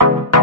you